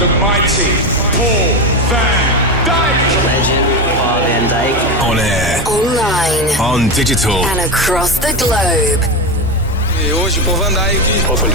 the mighty Paul van Dyk. Legend, Paul van Dyk. On air, Online on digital. and across the globe. E hoje, Paul van Dyk. Paul van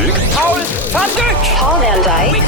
Dyk.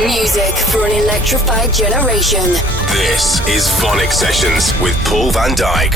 Music for an electrified generation. This is VONYC Sessions with Paul van Dyk.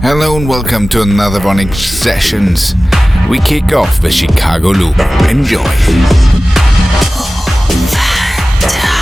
Hello and welcome to another VONYC Sessions. We kick off the Chicago Loop. Enjoy time.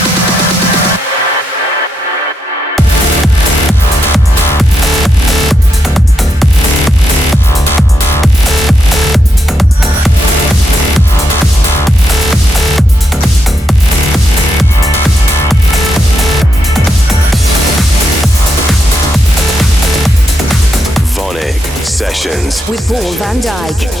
With Paul van Dyk.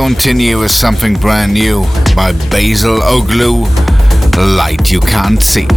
Continue with something brand new by Basil O'Glue, Light You Can't See.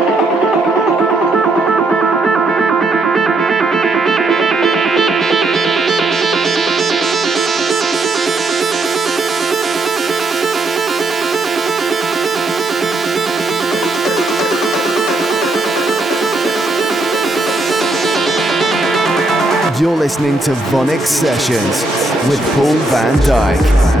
VONYC Sessions with Paul van Dyk.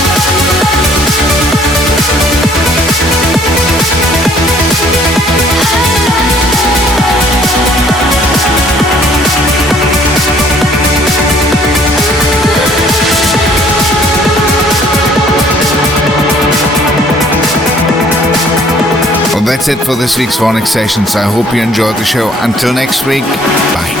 That's it for this week's VONYC Sessions. I hope you enjoyed the show. Until next week, bye.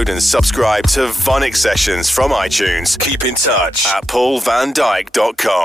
Download and subscribe to VONYC Sessions from iTunes. Keep in touch at paulvandyk.com.